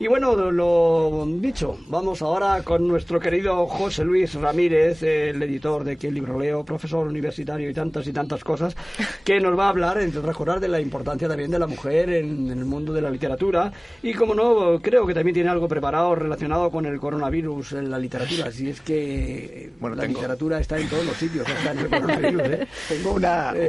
Y bueno, lo dicho, vamos ahora con nuestro querido José Luis Ramírez, el editor de Qué libro leo, profesor universitario y tantas y tantas cosas, que nos va a hablar, entre otras cosas, de la importancia también de la mujer en, el mundo de la literatura. Y como no, creo que también tiene algo preparado relacionado con el coronavirus en la literatura. Así es que bueno, la literatura está en todos los sitios. ¿eh? Tengo una, eh,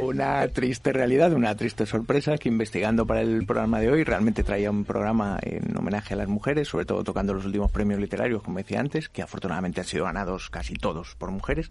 una triste realidad, una triste sorpresa, que investigando para el programa de hoy realmente traía un programa en homenaje a las mujeres, sobre todo tocando los últimos premios literarios, como decía antes, que afortunadamente han sido ganados casi todos por mujeres.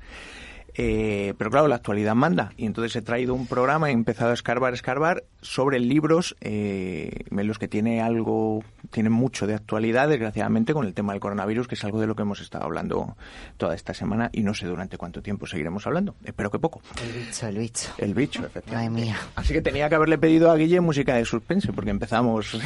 Eh, pero claro, la actualidad manda. Y entonces he traído un programa, he empezado a escarbar, escarbar sobre libros eh, en los que tiene algo, tiene mucho de actualidad, desgraciadamente, con el tema del coronavirus, que es algo de lo que hemos estado hablando toda esta semana y no sé durante cuánto tiempo seguiremos hablando. Espero que poco. El bicho, el bicho. El bicho, efectivamente. mía. Así que tenía que haberle pedido a Guille música de suspense, porque empezamos,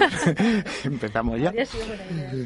empezamos, ya.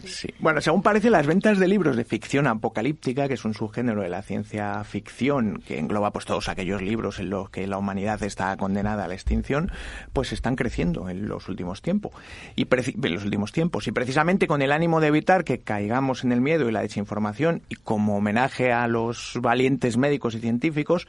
Sí. Bueno, según parece, las ventas de libros de ficción apocalíptica, que es un subgénero de la ciencia ficción que engloba pues todos aquellos libros en los que la humanidad está condenada a la extinción, pues están creciendo en los últimos tiempos. Y en los últimos tiempos y precisamente con el ánimo de evitar que caigamos en el miedo y la desinformación y como homenaje a los valientes médicos y científicos,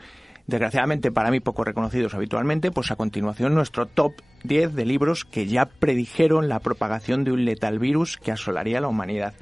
desgraciadamente para mí poco reconocidos habitualmente, pues a continuación nuestro top 10 de libros que ya predijeron la propagación de un letal virus que asolaría la humanidad.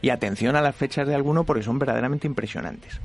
Y atención a las fechas de alguno porque son verdaderamente impresionantes.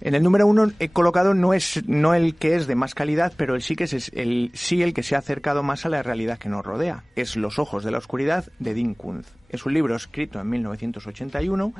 En el número uno he colocado no es no el que es de más calidad, pero el sí que es el sí el que se ha acercado más a la realidad que nos rodea. Es Los ojos de la oscuridad de Dean Kuntz. Es un libro escrito en 1981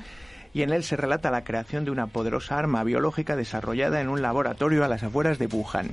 y en él se relata la creación de una poderosa arma biológica desarrollada en un laboratorio a las afueras de Wuhan.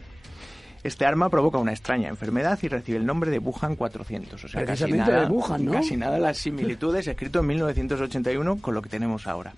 Este arma provoca una extraña enfermedad y recibe el nombre de Wuhan 400. O sea, casi nada, de Wuhan, ¿no? casi nada las similitudes escrito en 1981 con lo que tenemos ahora.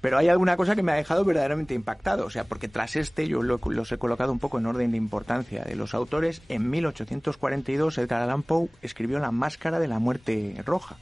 Pero hay alguna cosa que me ha dejado verdaderamente impactado, o sea, porque tras este yo los he colocado un poco en orden de importancia de los autores. En 1842 Edgar Allan Poe escribió La Máscara de la Muerte Roja.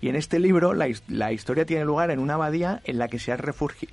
Y en este libro la, la, historia tiene lugar en una abadía en la que se,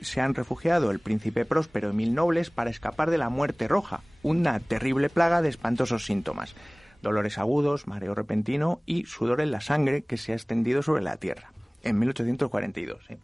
se, han refugiado el príncipe próspero y mil nobles para escapar de la muerte roja, una terrible plaga de espantosos síntomas, dolores agudos, mareo repentino y sudor en la sangre que se ha extendido sobre la tierra. En 1842. ¿eh?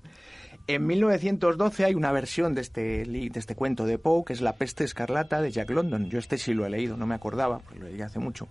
En 1912 hay una versión de este, de este cuento de Poe, que es La peste escarlata de Jack London. Yo este sí lo he leído, no me acordaba, porque lo leí hace mucho.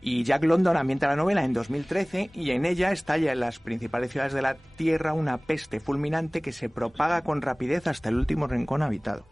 Y Jack London ambienta la novela en 2013 y en ella estalla en las principales ciudades de la Tierra una peste fulminante que se propaga con rapidez hasta el último rincón habitado.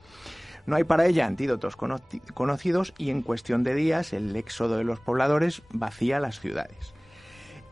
No hay para ella antídotos conocidos y en cuestión de días el éxodo de los pobladores vacía las ciudades.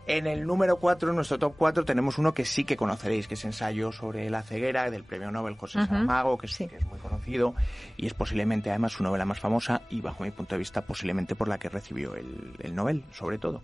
En el número 4, en nuestro top 4, tenemos uno que sí que conoceréis, que es Ensayo sobre la ceguera del premio Nobel José Saramago, que, sí. que es muy conocido y es posiblemente además su novela más famosa y bajo mi punto de vista posiblemente por la que recibió el, el Nobel, sobre todo.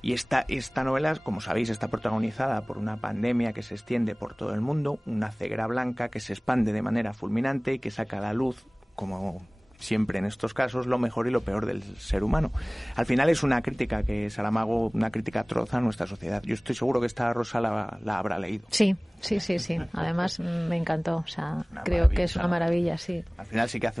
Y esta, esta novela, como sabéis, está protagonizada por una pandemia que se extiende por todo el mundo, una ceguera blanca que se expande de manera fulminante y que saca a la luz como siempre en estos casos lo mejor y lo peor del ser humano. Al final es una crítica que Saramago, una crítica troza a nuestra sociedad. Yo estoy seguro que esta Rosa la, habrá leído. Sí, sí, sí, sí. Además me encantó. O sea, creo que es una maravilla, sí. Al final sí que hace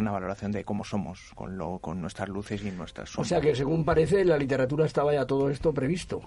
una valoración de cómo somos con, lo, con nuestras luces y nuestras sombras. O sea que según parece la literatura estaba ya todo esto previsto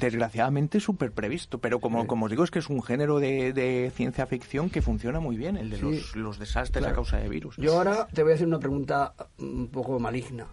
desgraciadamente súper previsto, pero como, como os digo, es que es un género de, ciencia ficción que funciona muy bien, el de los, desastres a causa de virus. Yo ahora te voy a hacer una pregunta un poco maligna.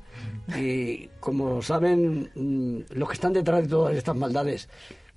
Y como saben, mm, los que están detrás de todas estas maldades,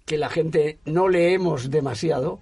que la gente no leemos demasiado,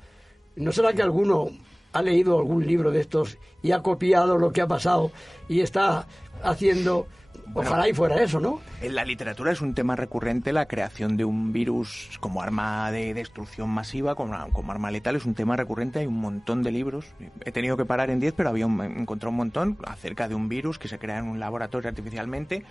¿no será que alguno ha leído algún libro de estos y ha copiado lo que ha pasado y está haciendo Ojalá y fuera eso, ¿no? En la literatura es un tema recurrente la creación de un virus como arma de destrucción masiva, como, como arma letal, es un tema recurrente, hay un montón de libros. He tenido que parar en 10, pero había un, encontré un montón acerca de un virus que se crea en un laboratorio artificialmente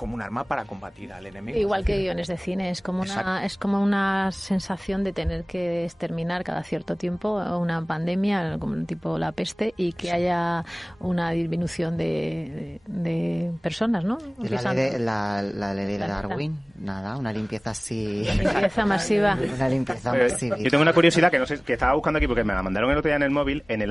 como un arma para combatir al enemigo. Igual que guiones de cine, es como, una, es como una sensación de tener que exterminar cada cierto tiempo una pandemia, como tipo la peste, y que haya una disminución de, de personas, ¿no? ¿No? La ley, de, la, ley de Darwin, nada, una limpieza así. limpieza masiva. una limpieza eh, masiva. Yo tengo una curiosidad que no sé, que estaba buscando aquí porque me la mandaron el otro día en el móvil. En el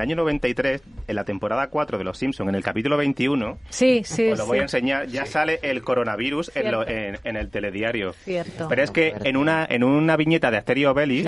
año 93, en la temporada 4 de Los Simpsons, en el capítulo 21, sí, sí, os lo voy a enseñar, ya sale el coronavirus en, en, el telediario. Cierto. Pero es que en una en una viñeta de Asterio Belli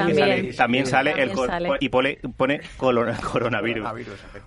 también, sale, el y pone, pone coronavirus.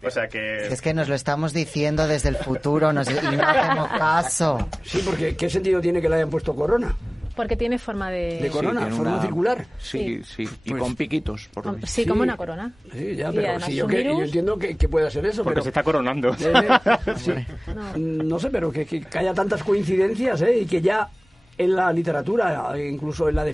O sea que... Es que nos lo estamos diciendo desde el futuro nos, y no hacemos caso. Sí, porque ¿qué sentido tiene que le hayan puesto corona? Porque tiene forma de... De corona, forma circular. Sí, sí, y pues con piquitos. Por sí, como una corona. Sí, ya, pero sí, yo, que, yo, entiendo que, que, puede hacer eso. Porque pero, se está coronando. no. sé, pero que, que, haya tantas coincidencias ¿eh? y que ya en la literatura, incluso en la de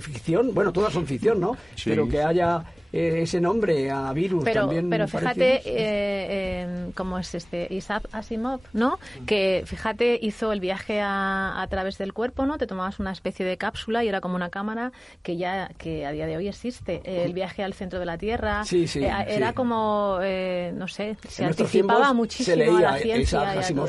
ficción, bueno, todas son ficción, ¿no? Pero que haya eh, ese nombre a virus pero, también. Pero fíjate eh, eh, cómo es este Isaac Asimov, ¿no? Que fíjate hizo el viaje a, a, través del cuerpo, ¿no? Te tomabas una especie de cápsula y era como una cámara que ya que a día de hoy existe. el viaje al centro de la Tierra. Sí, sí, era como, no sé, se anticipaba muchísimo se leía, a la ciencia. Isaac Asimov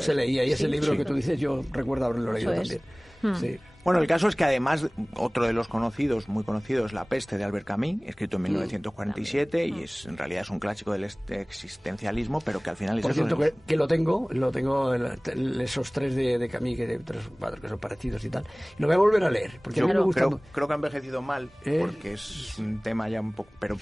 se leía y ese libro que tú dices yo recuerdo haberlo leído también. Hmm. Sí. Bueno, el caso es que además otro de los conocidos, muy conocidos, La peste de Albert Camus, escrito en 1947 mm. y es en realidad es un clásico del existencialismo, pero que al final es Por cierto, que, lo tengo, lo tengo esos tres de, Camus, que, tres, cuatro, que son parecidos y tal. lo voy a volver a leer, porque Yo a mí me gusta... Creo, que ha envejecido mal, ¿Eh? porque es un tema ya un poco... Pero,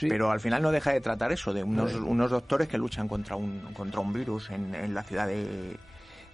pero al final no deja de tratar eso, de unos, unos doctores que luchan contra un, contra un virus en, en la ciudad de,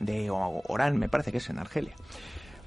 de Orán, me parece que es en Argelia.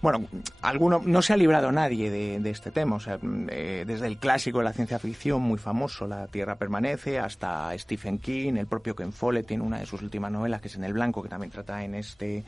Bueno, alguno, no se ha librado nadie de, este tema. O sea, eh, desde el clásico de la ciencia ficción, muy famoso, La Tierra permanece, hasta Stephen King, el propio Ken Follett tiene una de sus últimas novelas, que es En el Blanco, que también trata en este,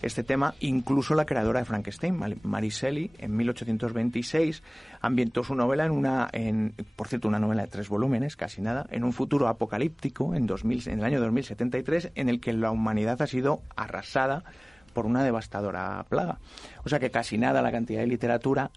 este tema. Incluso la creadora de Frankenstein, Mary Shelley, en 1826, ambientó su novela en una, en, por cierto, una novela de tres volúmenes, casi nada, en un futuro apocalíptico, en, 2000, en el año 2073, en el que la humanidad ha sido arrasada por una devastadora plaga. O sea que casi nada la cantidad de literatura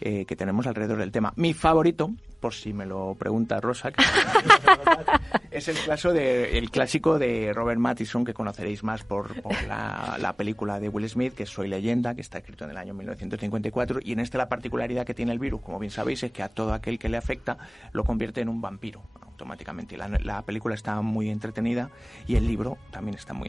eh, que tenemos alrededor del tema. Mi favorito, por si me lo pregunta Rosa, es el caso de el clásico de Robert Mattison que conoceréis más por, la, película de Will Smith, que es Soy leyenda, que está escrito en el año 1954 y en este la particularidad que tiene el virus, como bien sabéis, es que a todo aquel que le afecta lo convierte en un vampiro automáticamente. La, la película está muy entretenida y el libro también está muy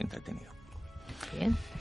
entretenido.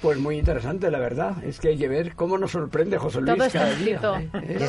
Pues muy interesante, la verdad. Es que hay que ver cómo nos sorprende José Luis Todo está escrito.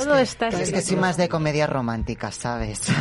Todo está Es que soy más de comedia romántica, ¿sabes?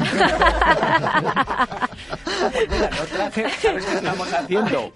¿Sabes qué estamos haciendo?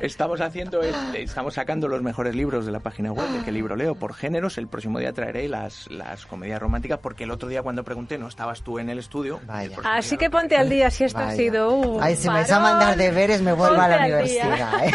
Estamos haciendo, estamos sacando los mejores libros de la página web de qué libro leo por géneros. El próximo día traeré las, las comedias románticas porque el otro día cuando pregunté no estabas tú en el estudio. Así que ponte al día si esto ha sido un Ay, si me vais a mandar deberes me vuelvo a la universidad. ¿eh?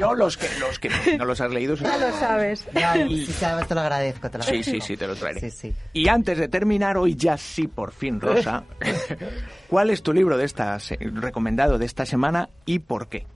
Yo los que, los que no los has leído. Ya lo sabes. sí, te lo agradezco. Te lo sí, sí, sí, te lo traeré. Y antes de terminar, hoy ya sí, por fin, Rosa, ¿cuál es tu libro de esta, recomendado de esta semana y por qué?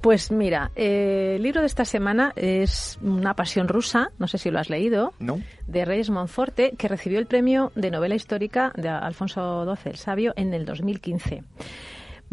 Pues mira, eh, el libro de esta semana es Una pasión rusa, no sé si lo has leído, ¿No? de Reyes Monforte, que recibió el premio de novela histórica de Alfonso XII el Sabio en el 2015.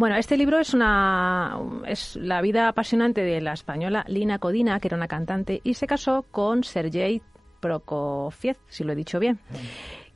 Bueno, este libro es una es la vida apasionante de la española Lina Codina, que era una cantante y se casó con Sergei Prokofiev, si lo he dicho bien,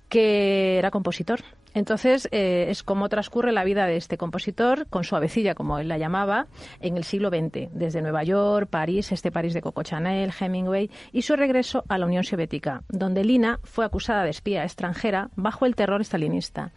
que era compositor. Entonces, eh, es como transcurre la vida de este compositor, con suavecilla, como él la llamaba, en el siglo XX, desde Nueva York, París, este París de Coco Chanel, Hemingway, y su regreso a la Unión Soviética, donde Lina fue acusada de espía extranjera bajo el terror stalinista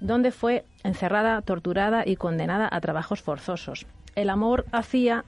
donde fue encerrada, torturada y condenada a trabajos forzosos. El amor hacia,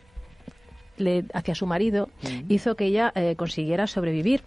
hacia su marido hizo que ella eh, consiguiera sobrevivir.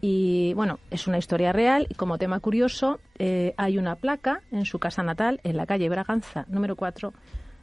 Y bueno, es una historia real y como tema curioso eh, hay una placa en su casa natal, en la calle Braganza, número 4,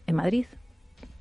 en Madrid,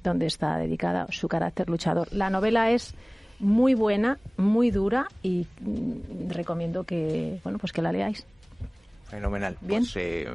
donde está dedicada su carácter luchador. La novela es muy buena, muy dura y mm, recomiendo que, bueno, pues que la leáis. Fenomenal. Pues, eh,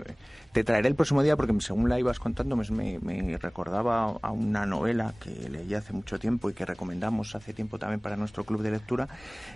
te traeré el próximo día porque según la ibas contando me, me, recordaba a una novela que leí hace mucho tiempo y que recomendamos hace tiempo también para nuestro club de lectura.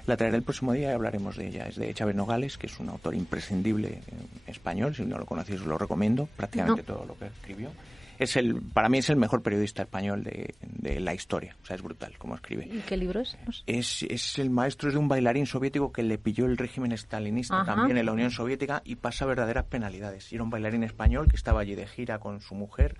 La traeré el próximo día y hablaremos de ella. Es de Chávez Nogales, que es un autor imprescindible español. Si no lo conocéis, os lo recomiendo. Prácticamente todo lo que escribió. Es el, para mí es el mejor periodista español de, la historia. O sea, es brutal como escribe. ¿Y qué libro es? Es, es el maestro de un bailarín soviético que le pilló el régimen stalinista también en la Unión Soviética y pasa verdaderas penalidades. era un bailarín español que estaba allí de gira con su mujer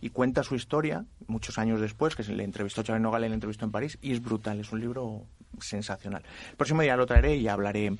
y cuenta su historia muchos años después, que se le entrevistó Chávez Nogal y le entrevistó en París, y es brutal, es un libro sensacional. El próximo día lo traeré y hablaré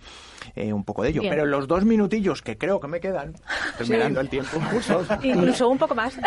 eh, un poco de ello. Pero los dos minutillos que creo que me quedan, terminando el tiempo. Incluso un poco más.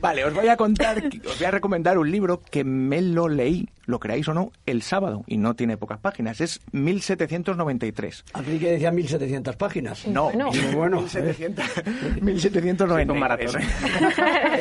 vale, os voy a contar, os voy a recomendar un libro que me lo leí, lo creáis o no, el sábado, y no tiene pocas páginas, es 1793. Aquí que decía 1700 páginas. No, no. bueno, 1700, 1793.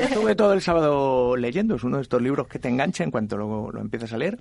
Estuve todo el sábado leyendo, es uno de estos libros que te engancha en cuanto lo, lo empiezas a leer.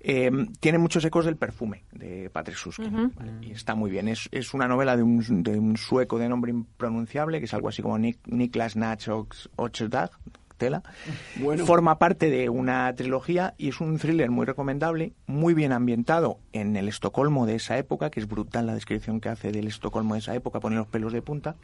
Eh, tiene muchos ecos del perfume de Patrick Susskind y está muy bien. Es, es una novela de un, de un, sueco de nombre impronunciable, que es algo así como Niklas Nach Oxdag, tela. Forma parte de una trilogía y es un thriller muy recomendable, muy bien ambientado en el Estocolmo de esa época, que es brutal la descripción que hace del Estocolmo de esa época, pone los pelos de punta.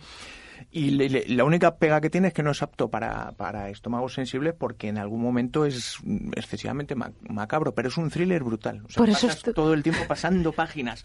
Y la única pega que tiene es que no es apto para, para estómagos sensibles porque en algún momento es excesivamente macabro, pero es un thriller brutal. Por eso todo el tiempo pasando páginas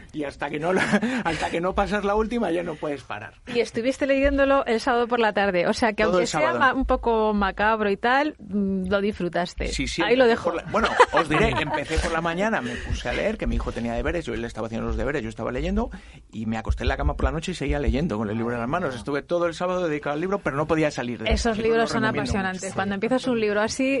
y hasta que no hasta que no pasas la última ya no puedes parar. Y estuviste leyéndolo el sábado por la tarde, o sea que aunque sea un poco macabro y tal, mm, lo disfrutaste. Sí, sí. Ahí lo dejo. bueno, os diré, empecé por la mañana, me puse a leer, que mi hijo tenía deberes, yo él estaba haciendo los deberes, yo estaba leyendo y me acosté en la cama por la noche y seguía leyendo con el libro en las manos. Estuve todo el sábado dedicado al libro, pero no podía salir. De Esos libros son apasionantes. Cuando empiezas un libro así,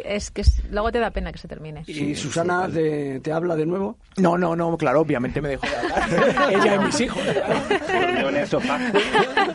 es que luego te da pena que se termine. ¿Y Susana te, te, habla de nuevo? No, no, no, claro, obviamente me dejó de hablar. Ella y mis hijos. en el sofá.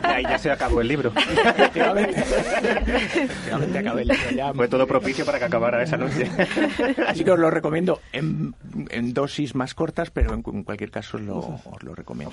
Y ahí ya se acabó el libro. Efectivamente. Efectivamente acabé el libro ya. Fue todo propicio para que acabara esa noche. Así que os lo recomiendo en, en dosis más cortas, pero en, cualquier caso lo, os lo recomiendo.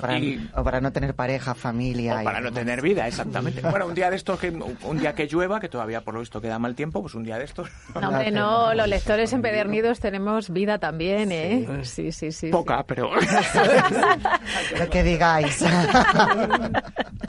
O para, no tener pareja, familia. O para no tener vida, exactamente. Bueno, un día de estos, que, un día que llueva, que todavía por lo visto queda mal tiempo, pues un día de estos. No, hombre, no, los lectores empedernidos tenemos vida también, ¿eh? Sí, sí, sí. Poca, pero. Lo que digáis.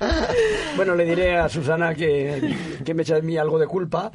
bueno, le diré a Susana que, que me echa de mí algo de culpa,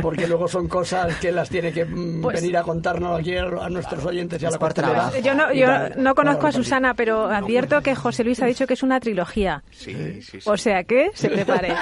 porque luego son cosas que las tiene que mm, pues venir a contarnos aquí a nuestros oyentes y a la cuartelera. Yo no, yo no conozco a Susana, pero advierto que José Luis ha dicho que es una trilogía. Sí, sí, O sea que se prepare.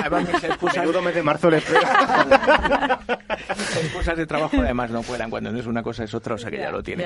Segundo mes de marzo le espera. cosas de trabajo además no puedan, cuando no es una cosa es otra, o sea que ya, lo tiene,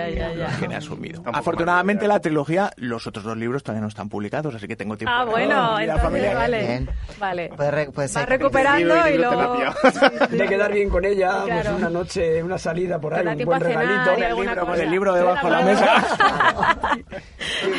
tiene asumido. Afortunadamente la trilogía, los otros dos libros todavía no están publicados, así que tengo tiempo. Ah, bueno, entonces, vale. Vale. Va recuperando y, luego... De quedar bien con ella, pues una noche, una salida por ahí, un buen regalito. Con el, libro, con el libro debajo de la mesa.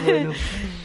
bueno.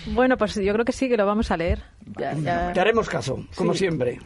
bueno, pues yo creo que sí, que lo vamos a leer. Ya, Te haremos caso, como siempre.